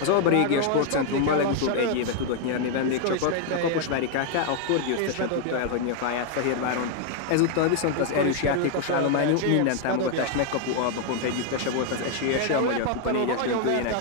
Az Alba Régia Sportcentrumban legutóbb egy éve tudott nyerni vendégcsapat, a Kaposvári KK akkor győztesen tudta elhagyni a pályát Fehérváron. Ezúttal viszont az erős játékos állományú, minden támogatást megkapó Albapont együttese volt az esélyese a Magyar Kupa 4-es döntőjének.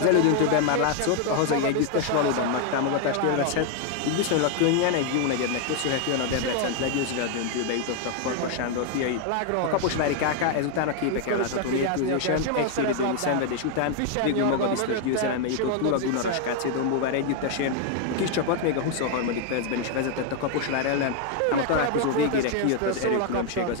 Az elődöntőben már látszott, a hazai együttes valóban nagy támogatást élvezhet, így viszonylag könnyen egy jó negyednek köszönhetően a Debrecent legyőzve a döntőbe jutottak Farkas Sándor fiai. A Kaposvári KK ezután a képek ellátható mérkőzésen egy félidőnyi szenvedés után végül magabiztos győzelemmel jutott túl a Gunaras KC Dombóvár együttesén. A kis csapat még a 23. percben is vezetett a Kaposvár ellen, ám a találkozó végére kijött az erőkülönbség az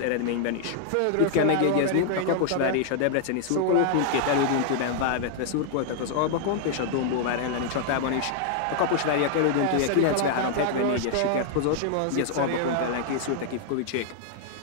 eredményben is. Itt kell megjegyezni, a Kaposvári és a Debreceni szurkolók mindkét elődöntőben válvetve szurkoltak az Albakomp és a Dombóvár elleni csatában is. A kaposváriak elődöntője 93-74-es sikert hozott, így az Albakomp ellen készültek Ivkovicsék.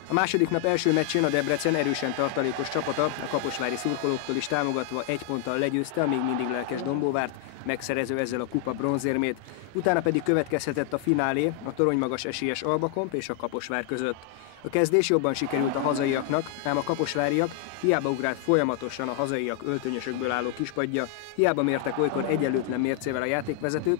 A második nap első meccsén a Debrecen erősen tartalékos csapata a kaposvári szurkolóktól is támogatva egy ponttal legyőzte a még mindig lelkes Dombóvárt, megszerező ezzel a kupa bronzérmét. Utána pedig következhetett a finálé a torony magas esélyes Albakomp és a Kaposvár között. A kezdés jobban sikerült a hazaiaknak, ám a kaposváriak hiába ugrált folyamatosan a hazaiak öltönyösökből álló kispadja, hiába mértek olykor egyenlőtlen mércével a játékvezetők,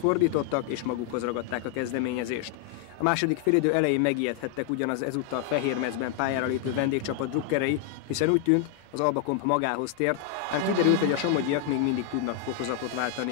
fordítottak és magukhoz ragadták a kezdeményezést. A második félidő elején megijedhettek ugyanaz ezúttal Fehérmezben pályára lépő vendégcsapat drukkerei, hiszen úgy tűnt, az Albakomp magához tért, ám kiderült, hogy a somogyiak még mindig tudnak fokozatot váltani.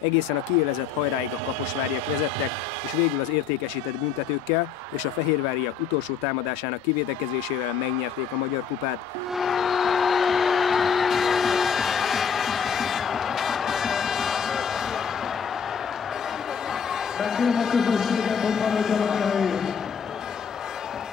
Egészen a kiélezett hajráig a kaposváriak vezettek, és végül az értékesített büntetőkkel és a fehérváriak utolsó támadásának kivédekezésével megnyerték a Magyar Kupát.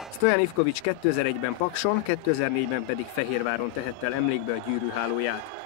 Stojan Ivkovics 2001-ben Pakson, 2004-ben pedig Fehérváron tehette el emlékbe a gyűrűhálóját.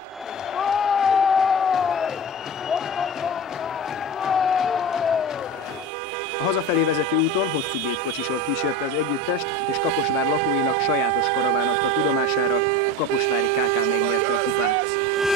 Hazafelé vezető úton hosszú gépkocsisor kísérte az együttest, és Kaposvár lakóinak sajátos karaván adta tudomására, Kaposvári KK megnyerte a kupát.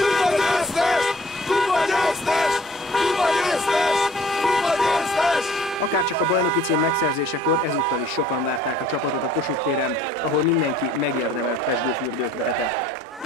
Kupa győztes! Kupa győztes! Kupa győztes! Kupa győztes! Akár csak a bajnoki cím megszerzésekor ezúttal is sokan várták a csapatot a Kossuth téren, ahol mindenki megérdemelt pesgőfürdőt vehetett.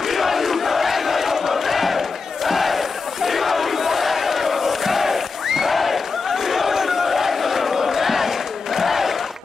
Mi vagyunk a legnagyobbak! A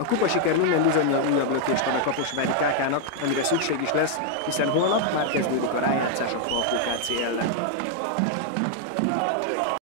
kupa siker minden bizonyal újabb lökést ad a Kaposvári KK-nak, amire szükség is lesz, hiszen holnap már kezdődik a rájátszás a Falkó ellen.